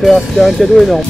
c'était un cadeau énorme.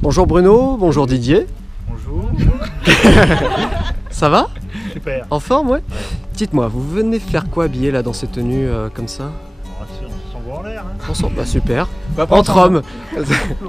Bonjour Bruno, bonjour Didier. Bonjour. Ça va? Super. En forme, ouais? Dites-moi, vous venez faire quoi habillé là dans ces tenues euh, comme ça? On en l'air. Hein. On s'en- Bah super. Entre hommes,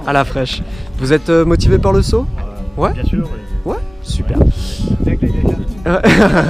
à la fraîche. Vous êtes euh, motivé par le saut? Euh, Ouais. Bien sûr. oui. Ouais, super.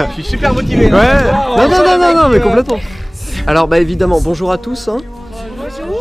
Je suis super motivé. Ouais. Non, non, non, non, non, mais complètement. Alors, bah évidemment, bonjour à tous. hein.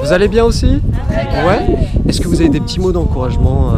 Vous allez bien aussi? Ouais. Est-ce que vous avez des petits mots d'encouragement euh?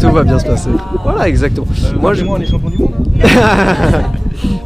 Tout va bien se passer. Voilà, exactement. Moi, je... on est champion du monde.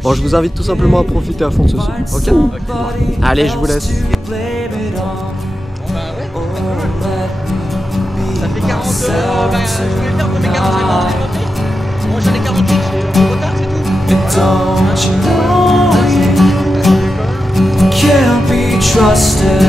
Bon, je vous invite tout simplement à profiter à fond de ce. Ok? Allez, je vous laisse. Ça fait 40 euh, bah, je voulais faire pour mes 45 ans. Moi j'en ai 48, j'ai retard, c'est tout. Can't be trusted?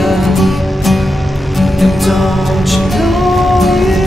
And don't you know you?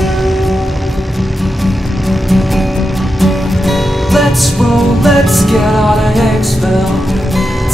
Let's roll, let's get out of Hicksville.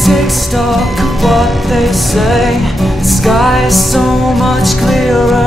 Take stock of what they say. The sky is so much clearer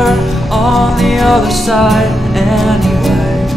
other side, anyway.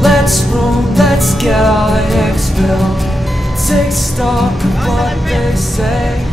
Let's roll, let's get out of. Take stock of what they say.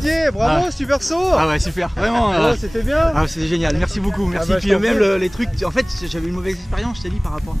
Didier, bravo, super saut. Ah ouais super, vraiment. Oh, euh, c'était bien. ah, c'était génial, merci beaucoup, merci. bah, Puis même le- les trucs, en fait j'avais une mauvaise expérience, je t'ai dit par rapport.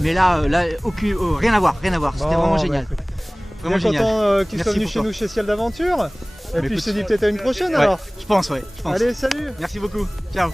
Mais là, euh, là aucune, oh, rien à voir, rien à voir. C'était Bon, vraiment bah, génial. écoute, Vraiment bien génial. content euh, qu'il soit Merci venu pour chez toi. nous chez Ciel d'Aventure. Et Mais puis je te dis peut-être à une prochaine Ouais, alors. je pense, ouais, je pense. Allez, salut Merci beaucoup, ciao.